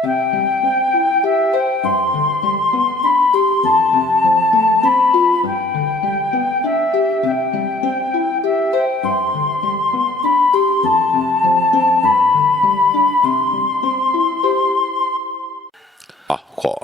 ขอ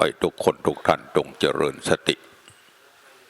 ให้ทุกคนทุกท่านจงเจริญสติ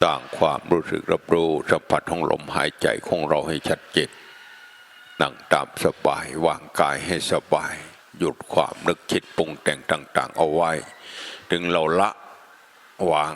ต่างความรู้สึกรับรู้สัมผัสของลมหายใจของเราให้ชัดเจนนั่งตามสบายวางกายให้สบาย หยุดความนึกคิดปรุงแต่งต่าง ๆ เอาไว้ ถึงเราละวาง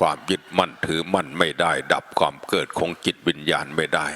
ความยึดมั่นถือมั่นไม่ได้ ดับความเกิดของจิตวิญญาณไม่ได้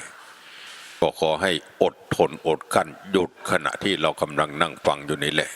ก็ขอให้อดทนอดกั้นหยุดขณะที่เรากำลังนั่งฟังอยู่นี่แหละ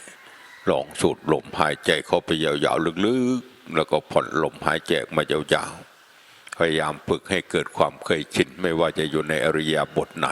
ลองสูดลมหายใจเข้าไปยาวๆลึกๆ แล้วก็ผ่อนลมหายใจมายาวๆ พยายามฝึกให้เกิดความเคยชินไม่ว่าจะอยู่ในอริยบทไหน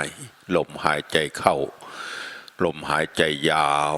ลมหายใจเข้า ลมหายใจยาว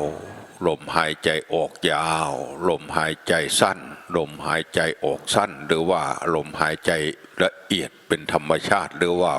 ลมหายใจออกยาว ลมหายใจสั้น ลมหายใจออกสั้น หรือว่าลมหายใจละเอียดเป็นธรรมชาติ หรือว่า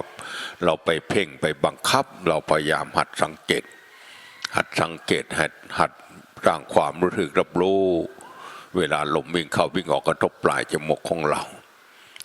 เราไปเพ่งไปบังคับ เราพยายามหัดสังเกต หัดสังเกตหัดหัดสร้างความรู้สึกรับรู้ เวลาลมวิ่งเข้าวิ่งออกกระทบปลายจมูกของเรา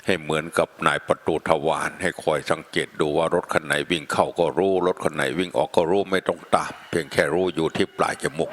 ให้เหมือนกับนายประตูทวารให้คอยสังเกตดูว่ารถคันไหนวิ่งเข้าก็รู้รถคันไหนวิ่งออกก็รู้ไม่ต้องตาม เพียงแค่รู้อยู่ที่ปลายจมูก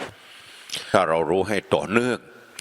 ถ้าเรารู้ให้ต่อเนื่อง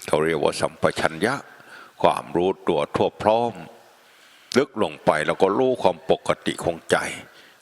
เขาเรียกว่าสัมปชัญญะ ความรู้ตัวทั่วพร้อม ลึกลงไปแล้วก็รู้ความปกติของใจ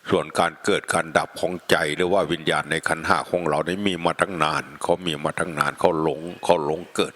ส่วนการเกิดการดับของใจหรือว่าวิญญาณในขันห้าของเราได้มีมาตั้งนานเขามีมาตั้งนานเขาหลงเขาหลงเกิด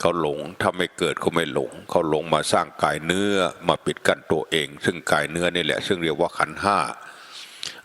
เขาหลงถ้าไม่เกิดเขาไม่หลง เขาหลงมาสร้างกายเนื้อมาปิดกั้นตัวเอง ซึ่งกายเนื้อนี่แหละ ซึ่งเรียกว่าขันห้า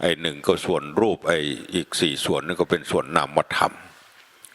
ไอ้หนึ่งก็ส่วนรูปไอ้อีกสี่ส่วนนั่นก็เป็นส่วนนามธรรม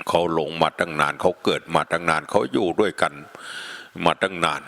เขาหลงมาตั้งนานเขาเกิดมาตั้งนานเขาอยู่ด้วยกันมาตั้งนาน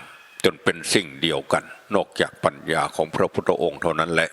จนเป็นสิ่งเดียวกัน นอกจากปัญญาของพระพุทธองค์เท่านั้นแหละ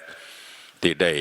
ที่ได้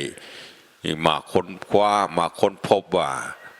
มาค้นคว้ามาค้นพบว่า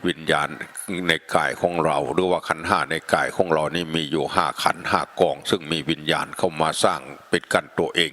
วิญญาณในกายของเราหรือว่าขันห้าในกายของเรานี่มีอยู่ห้าขันห้ากอง ซึ่งมีวิญญาณเข้ามาสร้างเป็นกันตัวเอง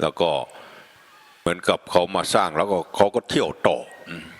แล้วก็เหมือนกับเขามาสร้างแล้วก็เขาก็เที่ยวต่อ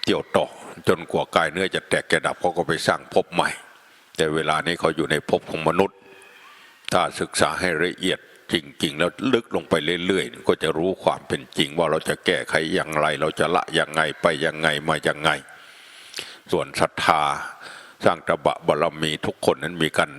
เที่ยวต่อจนกว่ากายเนื้อจะแตกแกดับเขาก็ไปสร้างภพใหม่ แต่เวลานี้เขาอยู่ในภพของมนุษย์ ถ้าศึกษาให้ละเอียดจริงๆ แล้วลึกลงไปเรื่อยๆ ก็จะรู้ความเป็นจริงว่าเราจะแก้ไขอย่างไร เราจะละอย่างไงไปอยังไงมาอยังไง ส่วนศรัทธา สร้างตบะบารมีทุกคนนั้นมีกัน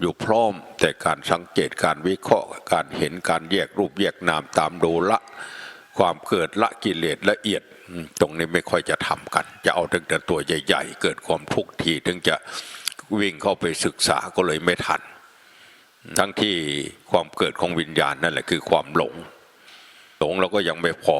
อยู่พร้อม แต่การสังเกตการวิเคราะห์ การเห็นการแยกรูปแยกนามตามดูละ ความเกิดละกิเลสละเอียดตรงนี้ไม่ค่อยจะทำกัน จะเอาถึงแต่ตัวใหญ่ ๆ เกิดความทุกข์ทีถึงจะวิ่งเข้าไปศึกษาก็เลยไม่ทัน ทั้งที่ความเกิดของวิญญาณนั่นแหละคือความหลง หลงแล้วก็ยังไม่พอ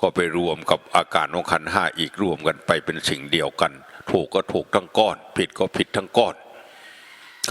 ก็ไปรวมกับอาการของขันห้าอีกรวมกันไปเป็นสิ่งเดียวกัน ถูกก็ถูกทั้งก้อน ผิดก็ผิดทั้งก้อน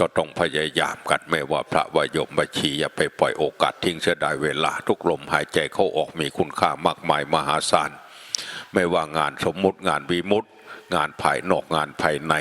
ก็ต้องพยายามกันไม่ว่าพระวายมบัญชีอย่าไปปล่อยโอกาสทิ้งเสียดายเวลาทุกลมหายใจเข้าออกมีคุณค่ามากมายมหาศาลไม่ว่างานสมมุติงานวิมุติงานภายนอกงานภายใน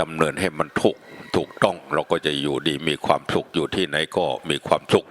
ดำเนินให้มันถูกถูกต้องเราก็จะอยู่ดีมีความสุขอยู่ที่ไหนก็มีความสุข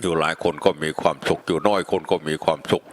อยู่หลายคนก็มีความสุขอยู่น้อยคนก็มีความสุข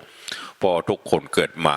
อทุกคนเกิดมา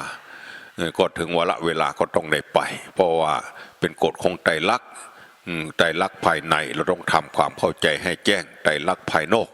ก็ถึงวาระเวลาก็ต้องได้ไป เพราะว่าเป็นกฎของไตรลักษณ์ไตรลักษณ์ภายในเราต้องทำความเข้าใจให้แจ้งไตรลักษณ์ภายนอก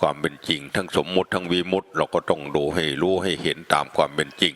ความเป็นจริง ทั้งสมมุติทั้งวีมุติ เราก็ต้องดูให้รู้ให้เห็นตามความเป็นจริง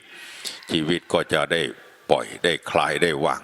ชีวิตก็จะได้ปล่อยได้คลายได้วาง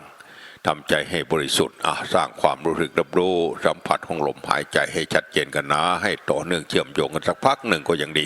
ทำใจให้บริสุทธิ์สร้างความรู้สึกรับรู้สัมผัสของลมหายใจให้ชัดเจนกันนะ ให้ต่อเนื่องเชื่อมโยงกันสักพักหนึ่งก็ยังดี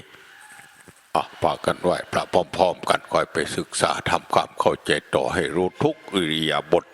อะปากันไหวพระพร้อมๆ กันคอยไปศึกษาทำความเข้าใจต่อให้รู้ทุกอิริยาบถ